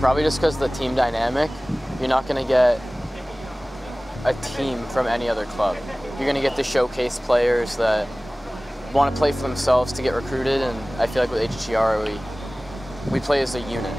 Probably just because the team dynamic, you're not going to get a team from any other club. You're going to get the showcase players that want to play for themselves to get recruited, and I feel like with HGR, we, we play as a unit.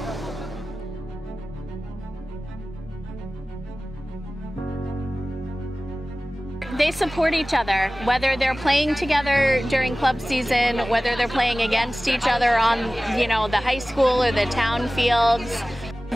they support each other, whether they're playing together during club season, whether they're playing against each other on, you know, the high school or the town fields.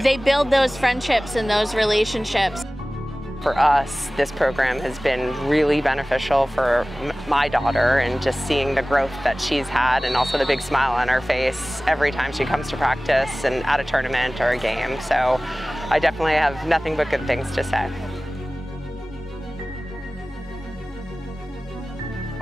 They build those friendships and those relationships. For us, this program has been really beneficial for my daughter and just seeing the growth that she's had and also the big smile on her face every time she comes to practice and at a tournament or a game. So I definitely have nothing but good things to say.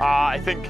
Uh, I think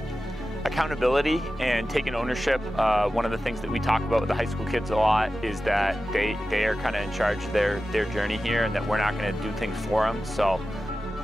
accountability and taking ownership, uh, one of the things that we talk about with the high school kids a lot is that they, they are kind of in charge of their, their journey here and that we're not going to do things for them. So,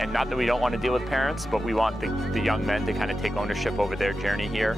and not that we don't want to deal with parents, but we want the, the young men to kind of take ownership over their journey here.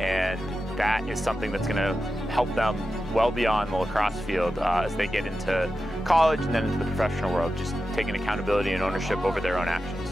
And that is something that's going to help them well beyond the lacrosse field uh, as they get into college and then into the professional world, just taking accountability and ownership over their own actions.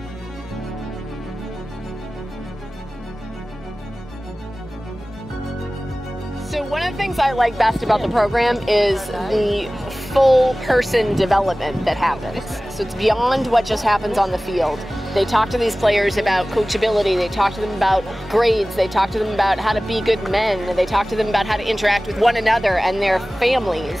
So one of the things I like best about the program is the full person development that happens. So it's beyond what just happens on the field. They talk to these players about coachability, they talk to them about grades, they talk to them about how to be good men, they talk to them about how to interact with one another and their families.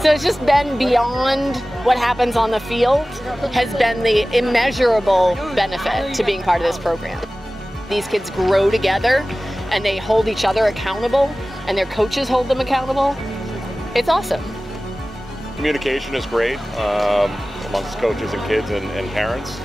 So it's just been beyond what happens on the field, has been the immeasurable benefit to being part of this program. These kids grow together and they hold each other accountable and their coaches hold them accountable, it's awesome. Communication is great um, amongst coaches and kids and, and parents,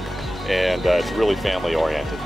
and uh, it's really family oriented.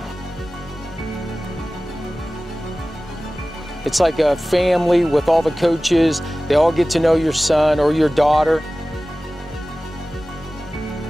It's like a family with all the coaches. They all get to know your son or your daughter.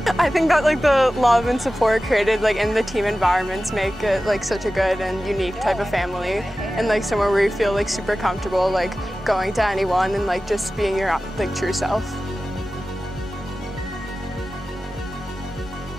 I think that like the love and support created like in the team environments make it like such a good and unique type of family and like somewhere where you feel like super comfortable like going to anyone and like just being your like true self.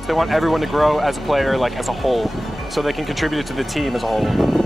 They want everyone to grow as a player like as a whole so they can contribute to the team as a whole.